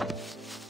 あ。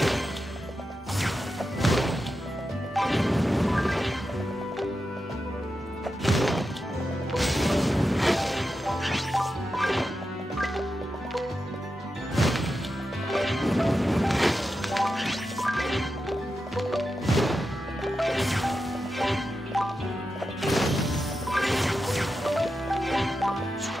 好处。